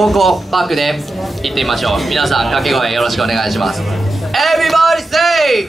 高校パークで行ってみましょう皆さん掛け声よろしくお願いします Everybody say!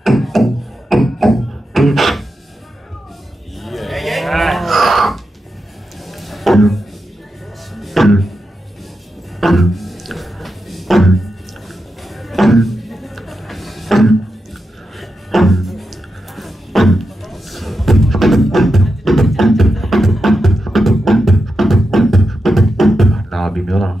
よな。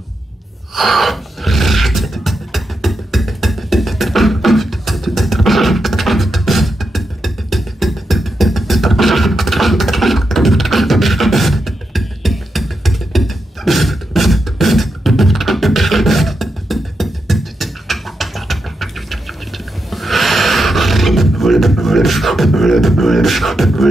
Bitch.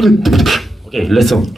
Okay, listen.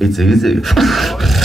It's easy.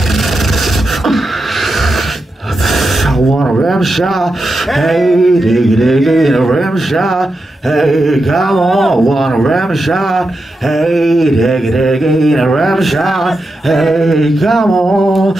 want a rim shot. Hey, diggy diggy, a rim shot. Hey, come on, I want a rim shot. Hey, diggy diggy, a rim shot. Hey, come on.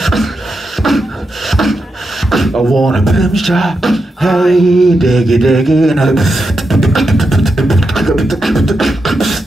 I want a rim shot. Hey, diggy diggy,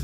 a.